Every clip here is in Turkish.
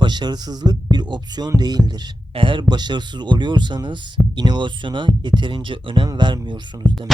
Başarısızlık bir opsiyon değildir. Eğer başarısız oluyorsanız inovasyona yeterince önem vermiyorsunuz demek.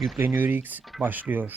Yükleniyor X başlıyor.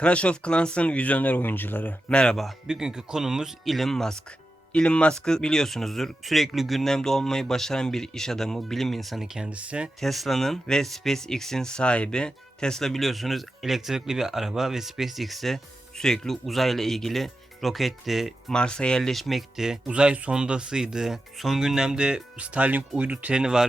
Clash of Clans'ın vizyoner oyuncuları. Merhaba. Bugünkü konumuz Elon Musk. Elon Musk'ı biliyorsunuzdur. Sürekli gündemde olmayı başaran bir iş adamı, bilim insanı kendisi. Tesla'nın ve SpaceX'in sahibi. Tesla biliyorsunuz elektrikli bir araba ve SpaceX'e sürekli uzayla ilgili roketti, Mars'a yerleşmekti, uzay sondasıydı. Son gündemde Starlink uydu treni var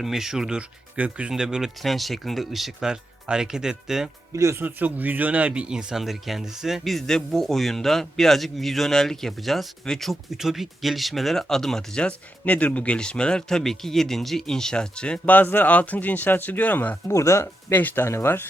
meşhurdur. Gökyüzünde böyle tren şeklinde ışıklar hareket etti. Biliyorsunuz çok vizyoner bir insandır kendisi. Biz de bu oyunda birazcık vizyonerlik yapacağız ve çok ütopik gelişmelere adım atacağız. Nedir bu gelişmeler? Tabii ki 7. inşaatçı. Bazıları 6. inşaatçı diyor ama burada 5 tane var.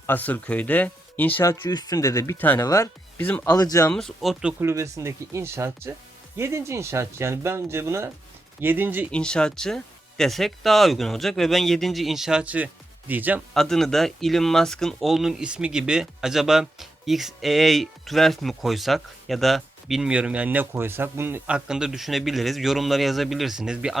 Asıl köyde. İnşaatçı üstünde de bir tane var. Bizim alacağımız Otto kulübesindeki inşaatçı 7. inşaatçı. Yani bence buna 7. inşaatçı desek daha uygun olacak ve ben 7. inşaatçı diyeceğim. Adını da Elon Musk'ın oğlunun ismi gibi acaba XAA12 mi koysak ya da bilmiyorum yani ne koysak bunun hakkında düşünebiliriz. Yorumlara yazabilirsiniz. Bir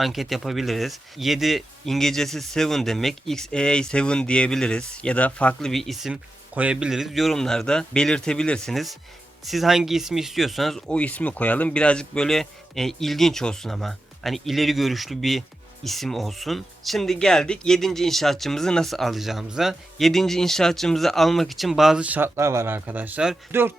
anket yapabiliriz. 7 İngilizcesi 7 demek. XAA7 diyebiliriz ya da farklı bir isim koyabiliriz. Yorumlarda belirtebilirsiniz. Siz hangi ismi istiyorsanız o ismi koyalım. Birazcık böyle e, ilginç olsun ama. Hani ileri görüşlü bir isim olsun. Şimdi geldik 7. inşaatçımızı nasıl alacağımıza. 7. inşaatçımızı almak için bazı şartlar var arkadaşlar. 4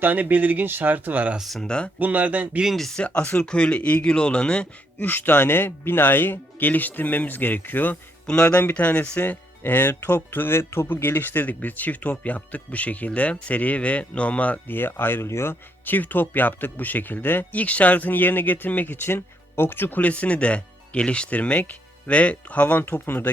tane belirgin şartı var aslında. Bunlardan birincisi asıl köyle ilgili olanı 3 tane binayı geliştirmemiz gerekiyor. Bunlardan bir tanesi e, toptu ve topu geliştirdik. Biz çift top yaptık bu şekilde. Seri ve normal diye ayrılıyor. Çift top yaptık bu şekilde. İlk şartını yerine getirmek için okçu kulesini de geliştirmek ve havan topunu da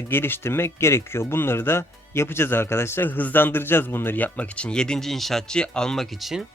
geliştirmek gerekiyor. Bunları da yapacağız arkadaşlar. Hızlandıracağız bunları yapmak için. 7. inşaatçıyı almak için.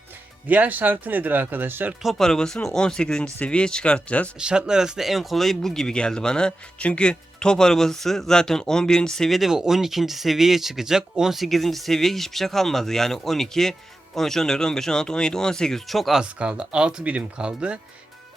Diğer şartı nedir arkadaşlar? Top arabasını 18. seviyeye çıkartacağız. Şartlar arasında en kolayı bu gibi geldi bana. Çünkü top arabası zaten 11. seviyede ve 12. seviyeye çıkacak. 18. seviyeye hiçbir şey kalmadı. Yani 12, 13, 14, 15, 16, 17, 18 çok az kaldı. 6 birim kaldı.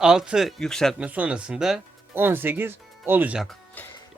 6 yükseltme sonrasında 18 olacak.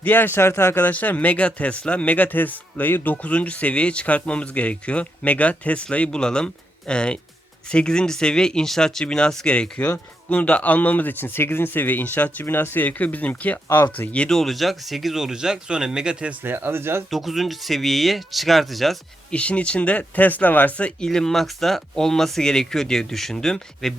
Diğer şart arkadaşlar Mega Tesla. Mega Tesla'yı 9. seviyeye çıkartmamız gerekiyor. Mega Tesla'yı bulalım. Ee, 8. seviye inşaatçı binası gerekiyor. Bunu da almamız için 8. seviye inşaatçı binası gerekiyor. Bizimki 6, 7 olacak, 8 olacak. Sonra Mega Tesla'yı alacağız. 9. seviyeyi çıkartacağız. İşin içinde Tesla varsa Elon Musk da olması gerekiyor diye düşündüm. Ve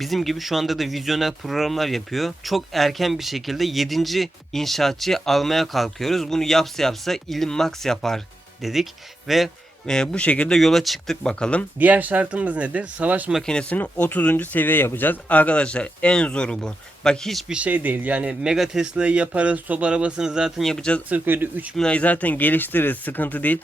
bizim gibi şu anda da vizyoner programlar yapıyor. Çok erken bir şekilde 7. inşaatçıyı almaya kalkıyoruz. Bunu yapsa yapsa Elon Musk yapar dedik. Ve e, bu şekilde yola çıktık bakalım. Diğer şartımız nedir? Savaş makinesini 30. seviye yapacağız. Arkadaşlar en zoru bu. Bak hiçbir şey değil. Yani Mega Tesla'yı yaparız. Top arabasını zaten yapacağız. Sırköy'de 3000 ay zaten geliştiririz. Sıkıntı değil.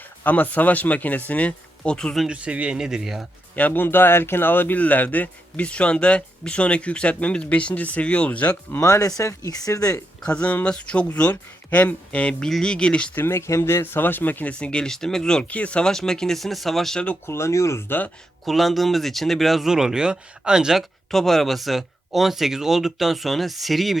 Ama savaş makinesini 30. seviye nedir ya? Yani bunu daha erken alabilirlerdi. Biz şu anda bir sonraki yükseltmemiz 5. seviye olacak. Maalesef iksir kazanılması çok zor. Hem e, birliği geliştirmek hem de savaş makinesini geliştirmek zor ki savaş makinesini savaşlarda kullanıyoruz da kullandığımız için de biraz zor oluyor. Ancak top arabası 18 olduktan sonra seri bir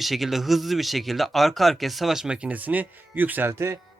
şekilde hızlı bir şekilde arka arkaya savaş makinesini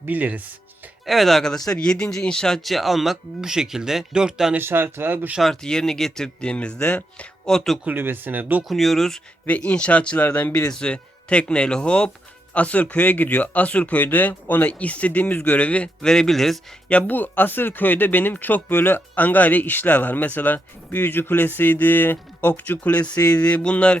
yükseltebiliriz. Evet arkadaşlar 7. inşaatçı almak bu şekilde. 4 tane şart var. Bu şartı yerine getirdiğimizde oto kulübesine dokunuyoruz ve inşaatçılardan birisi tekneyle hop Asır köye gidiyor. Asır köyde ona istediğimiz görevi verebiliriz. Ya bu Asır köyde benim çok böyle angarya işler var. Mesela büyücü kulesiydi, okçu kulesiydi. Bunlar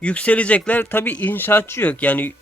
yükselecekler. Tabi inşaatçı yok. Yani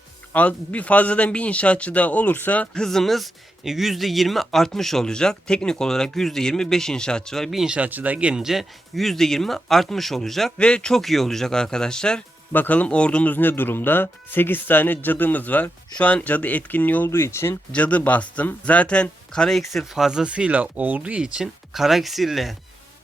bir fazladan bir inşaatçı da olursa hızımız %20 artmış olacak. Teknik olarak %20 5 inşaatçı var. Bir inşaatçı da gelince %20 artmış olacak ve çok iyi olacak arkadaşlar. Bakalım ordumuz ne durumda? 8 tane cadımız var. Şu an cadı etkinliği olduğu için cadı bastım. Zaten kara iksir fazlasıyla olduğu için kara iksirle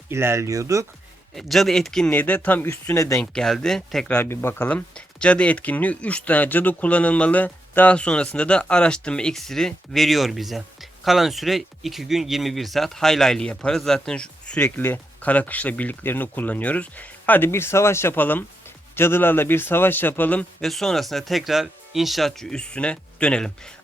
ilerliyorduk. E, cadı etkinliği de tam üstüne denk geldi. Tekrar bir bakalım. Cadı etkinliği 3 tane cadı kullanılmalı. Daha sonrasında da araştırma iksiri veriyor bize. Kalan süre 2 gün 21 saat haylaylı yaparız. Zaten sürekli kara kışla birliklerini kullanıyoruz. Hadi bir savaş yapalım. cadılarla bir savaş yapalım ve sonrasında tekrar inşaatçı üstüne dönelim.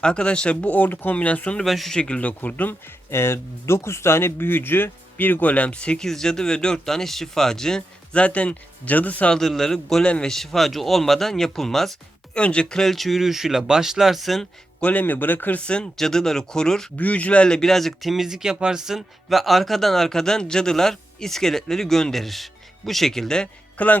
Arkadaşlar bu ordu kombinasyonunu ben şu şekilde kurdum. 9 tane büyücü, 1 golem, 8 cadı ve 4 tane şifacı. Zaten cadı saldırıları golem ve şifacı olmadan yapılmaz. Önce kraliçe yürüyüşüyle başlarsın. Golemi bırakırsın, cadıları korur. Büyücülerle birazcık temizlik yaparsın ve arkadan arkadan cadılar iskeletleri gönderir. Bu şekilde klan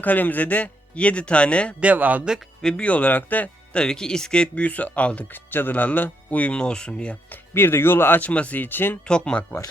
kalemize de 7 tane dev aldık ve bir olarak da tabii ki iskelet büyüsü aldık cadılarla uyumlu olsun diye. Bir de yolu açması için tokmak var.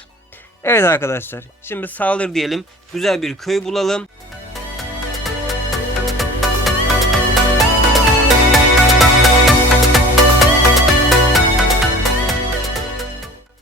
Evet arkadaşlar şimdi sağlar diyelim güzel bir köy bulalım.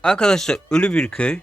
Arkadaşlar ölü bir köy.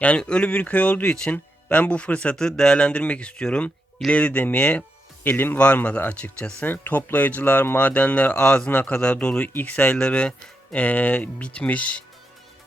Yani ölü bir köy olduğu için ben bu fırsatı değerlendirmek istiyorum. İleri demeye elim varmadı açıkçası. Toplayıcılar, madenler ağzına kadar dolu. X sayıları eee, bitmiş.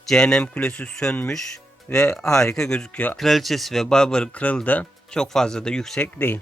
Cehennem kulesi sönmüş ve harika gözüküyor. Kraliçesi ve Barbar kralı da çok fazla da yüksek değil.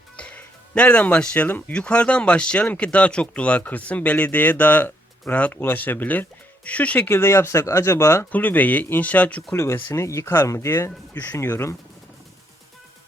Nereden başlayalım? Yukarıdan başlayalım ki daha çok duvar kırsın. Belediyeye daha rahat ulaşabilir. Şu şekilde yapsak acaba kulübeyi, inşaatçı kulübesini yıkar mı diye düşünüyorum.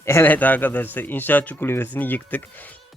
Evet arkadaşlar inşaatçı kulübesini yıktık.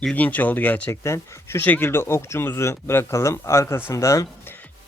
İlginç oldu gerçekten. Şu şekilde okçumuzu bırakalım. Arkasından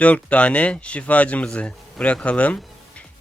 4 tane şifacımızı bırakalım.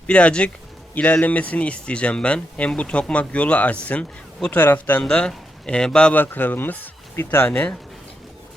Birazcık ilerlemesini isteyeceğim ben. Hem bu tokmak yolu açsın. Bu taraftan da e, Baba kralımız bir tane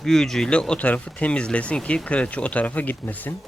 büyücüyle o tarafı temizlesin ki kraliçe o tarafa gitmesin.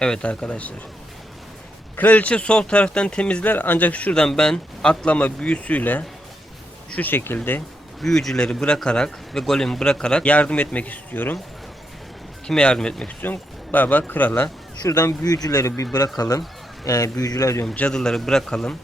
Evet arkadaşlar. Kraliçe sol taraftan temizler ancak şuradan ben atlama büyüsüyle şu şekilde büyücüleri bırakarak ve golemi bırakarak yardım etmek istiyorum. Kime yardım etmek istiyorum? Baba krala. Şuradan büyücüleri bir bırakalım. Yani büyücüler diyorum cadıları bırakalım.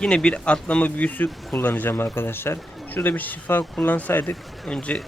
Yine bir atlama büyüsü kullanacağım arkadaşlar. Şurada bir şifa kullansaydık önce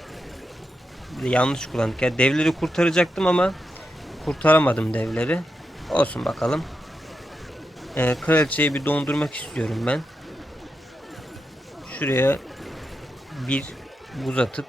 yanlış kullandık. Ya devleri kurtaracaktım ama kurtaramadım devleri. Olsun bakalım. Ee, kraliçeyi bir dondurmak istiyorum ben. Şuraya bir buz atıp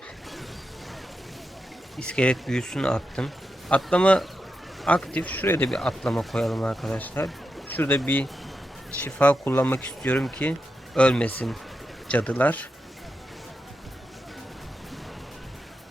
iskelet büyüsünü attım. Atlama aktif. Şuraya da bir atlama koyalım arkadaşlar. Şurada bir şifa kullanmak istiyorum ki ölmesin cadılar.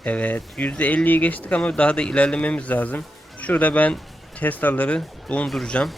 Evet %50'yi geçtik ama daha da ilerlememiz lazım. Şurada ben Tesla'ları donduracağım.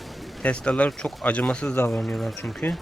Tesla'lar çok acımasız davranıyorlar çünkü.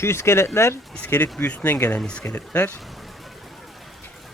Şu iskeletler iskelet büyüsünden gelen iskeletler.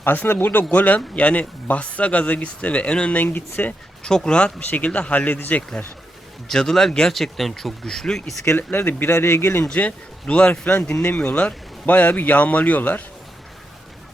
Aslında burada golem yani bassa gaza gitse ve en önden gitse çok rahat bir şekilde halledecekler. Cadılar gerçekten çok güçlü. İskeletler de bir araya gelince duvar falan dinlemiyorlar. Bayağı bir yağmalıyorlar.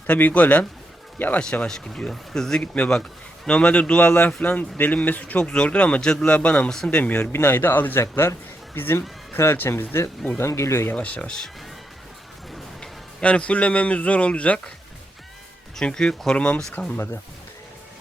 Tabii golem yavaş yavaş gidiyor. Hızlı gitmiyor bak. Normalde duvarlar falan delinmesi çok zordur ama cadılar bana mısın demiyor. Binayı da alacaklar. Bizim kraliçemiz de buradan geliyor yavaş yavaş. Yani fullememiz zor olacak. Çünkü korumamız kalmadı.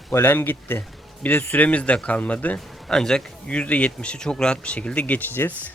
Golem gitti. Bir de süremiz de kalmadı. Ancak %70'i çok rahat bir şekilde geçeceğiz.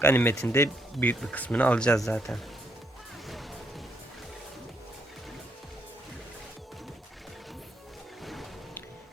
Ganimetin de büyük bir kısmını alacağız zaten.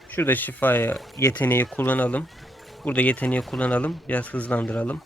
Şurada şifaya yeteneği kullanalım. Burada yeteneği kullanalım. Biraz hızlandıralım.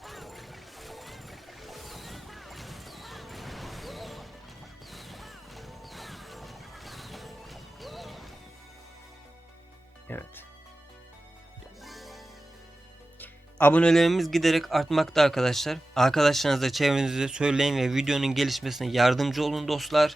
Abonelerimiz giderek artmakta arkadaşlar. Arkadaşlarınızla çevrenizde söyleyin ve videonun gelişmesine yardımcı olun dostlar.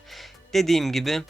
Dediğim gibi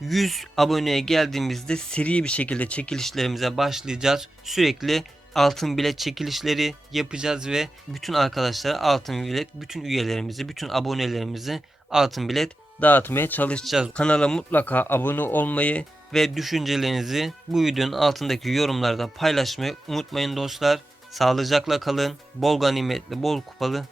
100 aboneye geldiğimizde seri bir şekilde çekilişlerimize başlayacağız. Sürekli altın bilet çekilişleri yapacağız ve bütün arkadaşlara altın bilet, bütün üyelerimizi, bütün abonelerimizi altın bilet dağıtmaya çalışacağız. Kanala mutlaka abone olmayı ve düşüncelerinizi bu videonun altındaki yorumlarda paylaşmayı unutmayın dostlar. Sağlıcakla kalın. Bol ganimetli, bol kupalı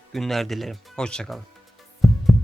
günler dilerim. Hoşçakalın.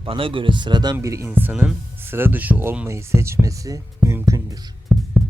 Bana göre sıradan bir insanın sıra dışı olmayı seçmesi mümkündür.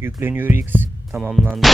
Yükleniyor X tamamlandı.